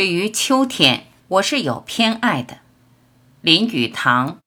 对于秋天，我是有偏爱的。林语堂。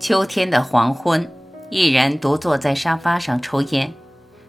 秋天的黄昏，一人独坐在沙发上抽烟，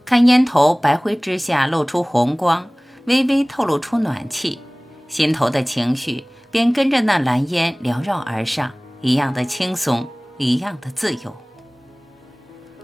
看烟头白灰之下露出红光，微微透露出暖气，心头的情绪便跟着那蓝烟缭绕而上，一样的轻松。一样的自由。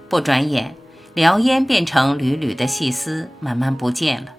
不转眼，燎烟变成缕缕的细丝，慢慢不见了。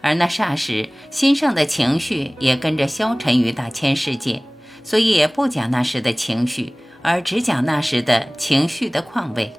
而那霎时，心上的情绪也跟着消沉于大千世界。所以也不讲那时的情绪，而只讲那时的情绪的况味。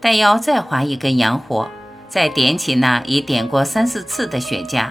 待要再划一根洋火，再点起那已点过三四次的雪茄，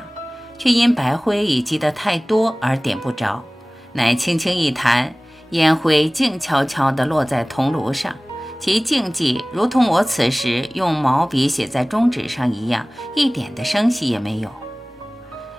却因白灰已积得太多而点不着，乃轻轻一弹。烟灰静悄悄地落在铜炉上，其静寂如同我此时用毛笔写在中纸上一样，一点的声息也没有。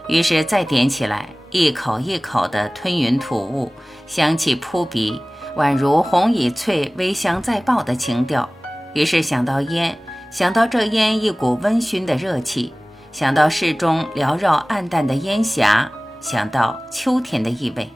于是再点起来，一口一口地吞云吐雾，香气扑鼻，宛如红乙翠微香再爆的情调。于是想到烟，想到这烟一股温熏的热气，想到室中缭绕暗淡的烟霞，想到秋天的意味。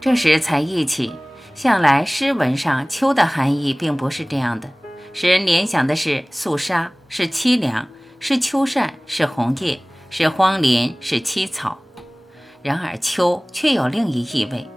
这时才忆起，向来诗文上“秋”的含义并不是这样的，使人联想的是肃杀，是凄凉，是秋扇，是红叶，是荒林，是凄草。然而秋却有另一意味，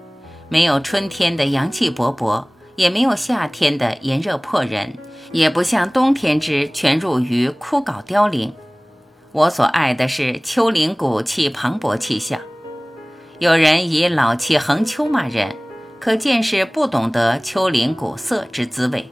没有春天的阳气勃勃，也没有夏天的炎热迫人，也不像冬天之全入于枯槁凋零。我所爱的是秋林古气磅礴气象。有人以老气横秋骂人，可见是不懂得秋林古色之滋味。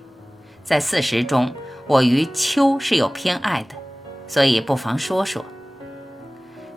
在四时中，我于秋是有偏爱的，所以不妨说说。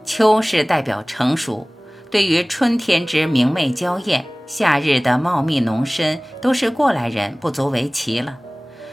秋是代表成熟，对于春天之明媚娇艳，夏日的茂密浓深，都是过来人不足为奇了。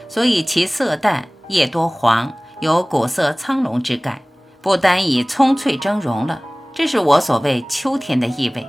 所以其色淡，叶多黄，有古色苍龙之概，不单以葱翠峥嵘了。这是我所谓秋天的意味。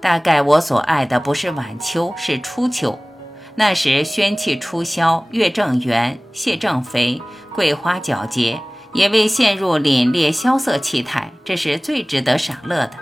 大概我所爱的不是晚秋，是初秋。那时宣气初消，月正圆，蟹正肥，桂花皎洁，也未陷入凛冽萧瑟气态，这是最值得赏乐的。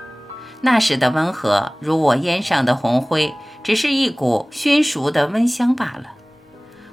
那时的温和，如我烟上的红灰，只是一股熏熟的温香罢了；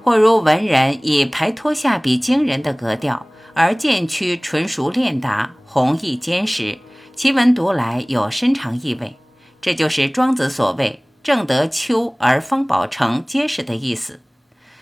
或如文人以排脱下笔惊人的格调，而渐趋纯熟练达，弘毅坚实。其文读来有深长意味，这就是庄子所谓“正得秋而方宝成结实”的意思。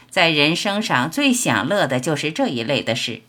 在人生上最享乐的就是这一类的事，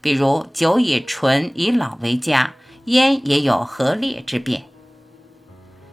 比如酒以醇以老为佳，烟也有和烈之变。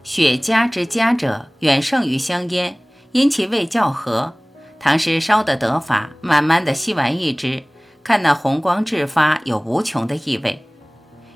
雪茄之佳者，远胜于香烟，因其味较和。唐诗烧的得法，慢慢的吸完一支，看那红光炽发，有无穷的意味。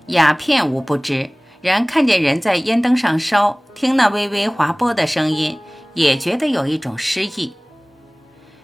鸦片无不知，然看见人在烟灯上烧，听那微微划拨的声音，也觉得有一种诗意。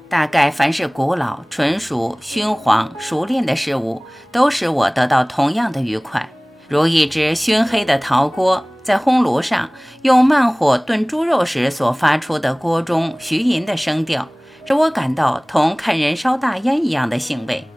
大概凡是古老、纯熟、熏黄、熟练的事物，都使我得到同样的愉快。如一只熏黑的陶锅，在烘炉上用慢火炖猪肉时所发出的锅中徐吟的声调，使我感到同看人烧大烟一样的兴味。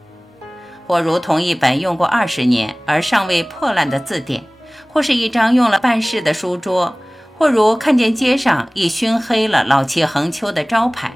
或如同一本用过二十年而尚未破烂的字典，或是一张用了半世的书桌，或如看见街上已熏黑了老气横秋的招牌，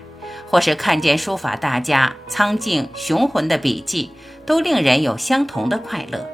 或是看见书法大家苍劲雄浑的笔迹，都令人有相同的快乐。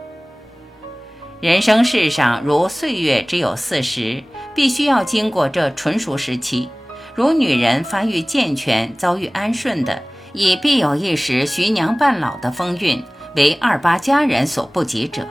人生世上如岁月只有四十，必须要经过这纯熟时期；如女人发育健全、遭遇安顺的，也必有一时徐娘半老的风韵。为二八佳人所不及者，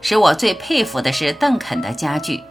使我最佩服的是邓肯的佳句。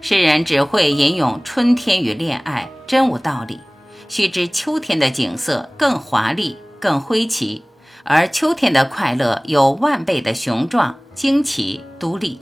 诗人只会吟咏春天与恋爱，真无道理。须知秋天的景色更华丽、更辉奇，而秋天的快乐有万倍的雄壮、惊奇、独立。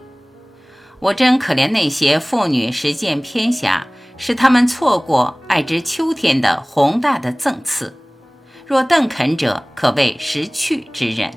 我真可怜那些妇女实践偏狭，使他们错过爱之秋天的宏大的赠赐。若邓肯者可谓识趣之人。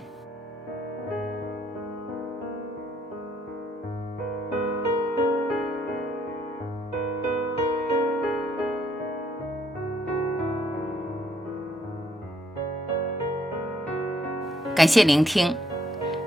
感谢聆听。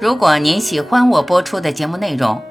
如果您喜欢我播出的节目内容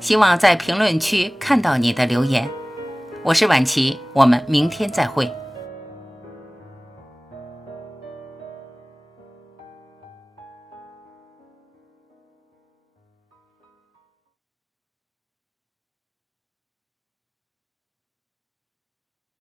希望在评论区看到你的留言。我是婉琪我们明天再会。